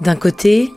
D'un côté,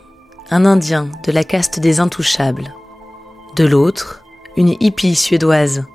un Indien de la caste des intouchables. De l'autre, une hippie suédoise.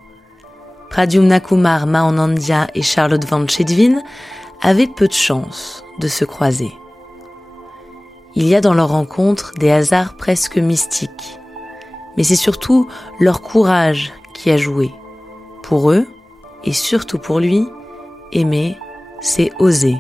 Pradyumna Kumar Mahanandya et Charlotte Van Chedvin avaient peu de chance de se croiser. Il y a dans leur rencontre des hasards presque mystiques. Mais c'est surtout leur courage qui a joué. Pour eux, et surtout pour lui, aimer, c'est oser.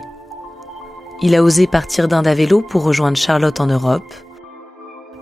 Il a osé partir d'Inde à vélo pour rejoindre Charlotte en Europe.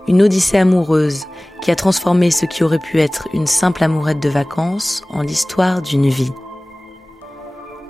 Une odyssée amoureuse qui a transformé ce qui aurait pu être une simple amourette de vacances en l'histoire d'une vie.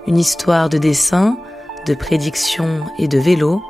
Une histoire de dessin, de prédiction et de vélo.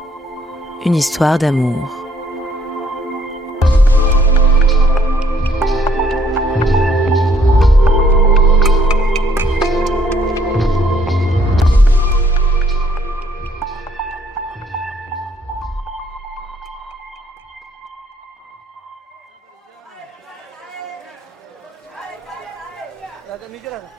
Une histoire d'amour.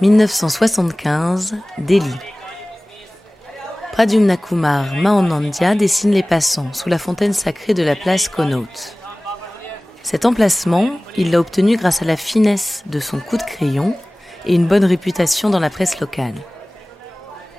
1975, Delhi. Pradyumna Kumar Mahanandya dessine les passants sous la fontaine sacrée de la place Connaught. Cet emplacement, il l'a obtenu grâce à la finesse de son coup de crayon et une bonne réputation dans la presse locale.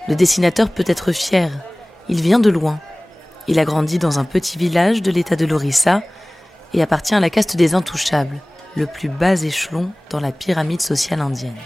Le dessinateur peut être fier, il vient de loin. Il a grandi dans un petit village de l'état de l'Orissa et appartient à la caste des intouchables, le plus bas échelon dans la pyramide sociale indienne.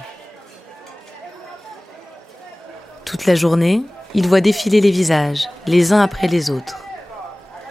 Toute la journée, il voit défiler les visages, les uns après les autres.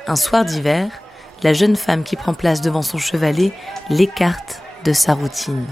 Un soir d'hiver, la jeune femme qui prend place devant son chevalet l'écarte de sa routine.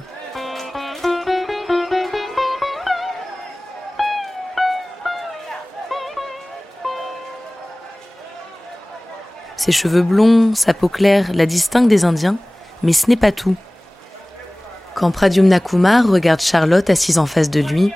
Ses cheveux blonds, sa peau claire la distinguent des Indiens, mais ce n'est pas tout. Quand Pradyumna Kumar regarde Charlotte assise en face de lui,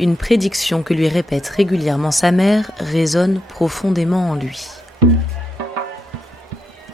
une prédiction que lui répète régulièrement sa mère résonne profondément en lui.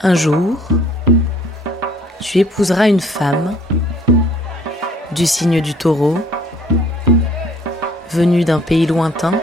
Un jour, tu épouseras une femme du signe du taureau, venue d'un pays lointain,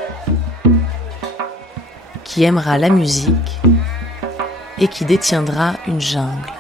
qui aimera la musique et qui détiendra une jungle.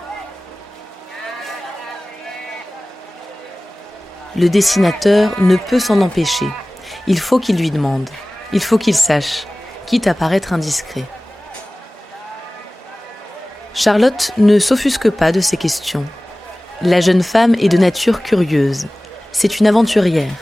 Le dessinateur ne peut s'en empêcher. Il faut qu'il lui demande. Il faut qu'il sache, quitte à paraître indiscret. Charlotte ne s'offusque pas de ces questions. La jeune femme est de nature curieuse. C'est une aventurière.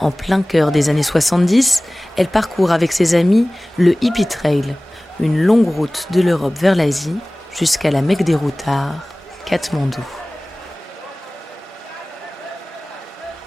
En plein cœur des années 70, elle parcourt avec ses amis le Hippie Trail, une longue route de l'Europe vers l'Asie jusqu'à la Mecque des routards, Katmandou.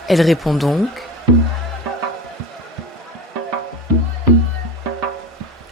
Elle répond donc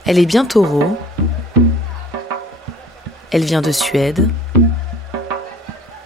Elle est bien taureau. Elle vient de Suède.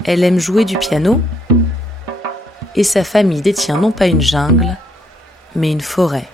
Elle aime jouer du piano. Et sa famille détient non pas une jungle, mais une forêt.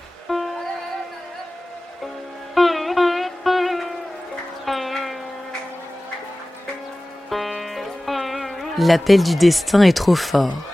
L'appel du destin est trop fort.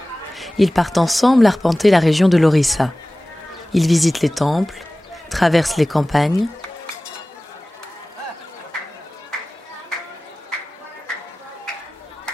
Ils partent ensemble arpenter la région de l'Orissa. Ils visitent les temples, traversent les campagnes,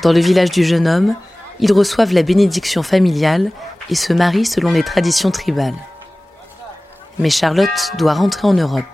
Dans le village du jeune homme, ils reçoivent la bénédiction familiale et se marient selon les traditions tribales. Mais Charlotte doit rentrer en Europe.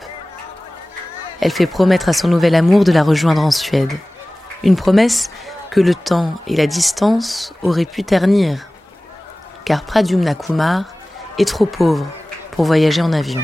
Elle fait promettre à son nouvel amour de la rejoindre en Suède. Une promesse que le temps et la distance auraient pu ternir, car Pradyumna Kumar est trop pauvre pour voyager en avion.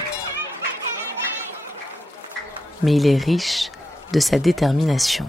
Mais il est riche de sa détermination.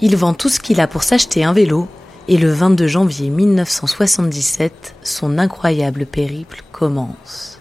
Il vend tout ce qu'il a pour s'acheter un vélo et le 22 janvier 1977, son incroyable périple commence.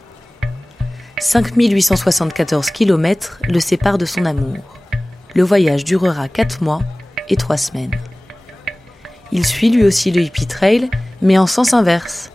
5874 km le séparent de son amour. Le voyage durera 4 mois et 3 semaines. Il suit lui aussi le hippie trail, mais en sens inverse.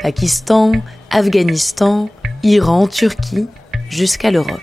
Pakistan, Afghanistan, Iran, Turquie, jusqu'à l'Europe.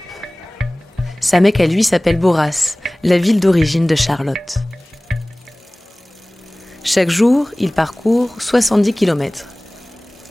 Sa mec à lui s'appelle Boras, la ville d'origine de Charlotte. Chaque jour, il parcourt 70 km.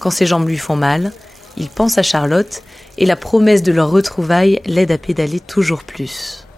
Quand ses jambes lui font mal, il pense à Charlotte et la promesse de leur retrouvaille l'aide à pédaler toujours plus.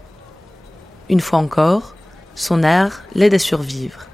Une fois encore, son art l'aide à survivre.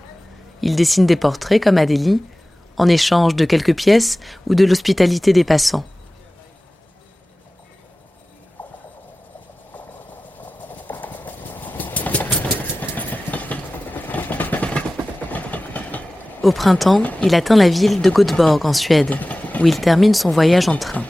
Il dessine des portraits comme Adélie, en échange de quelques pièces ou de l'hospitalité des passants. Au printemps, il atteint la ville de Göteborg en Suède, où il termine son voyage en train.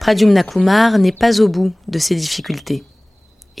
Pradyumna Kumar n'est pas au bout de ses difficultés.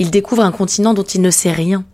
Il découvre un continent dont il ne sait rien.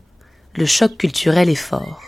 Le choc culturel est fort.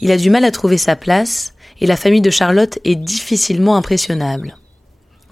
Il a du mal à trouver sa place et la famille de Charlotte est difficilement impressionnable.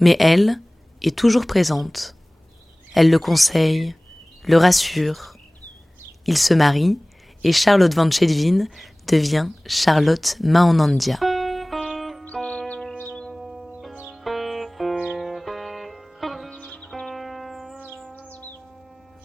Mais elle est toujours présente. Elle le conseille, le rassure. Il se marie et Charlotte Van Chedvin devient Charlotte Maonandia.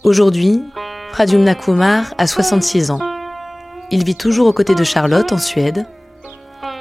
Aujourd'hui, Pradyumna Kumar a 66 ans. Il vit toujours aux côtés de Charlotte en Suède.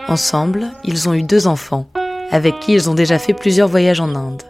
Ensemble, ils ont eu deux enfants, avec qui ils ont déjà fait plusieurs voyages en Inde,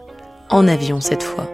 en avion cette fois.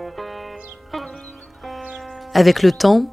Avec le temps,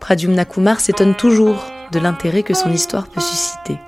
Pradyumna Kumar s'étonne toujours de l'intérêt que son histoire peut susciter.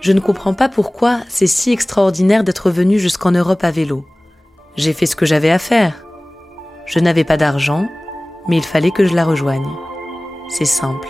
Je ne comprends pas pourquoi c'est si extraordinaire d'être venu jusqu'en Europe à vélo. J'ai fait ce que j'avais à faire. Je n'avais pas d'argent, mais il fallait que je la rejoigne. C'est simple.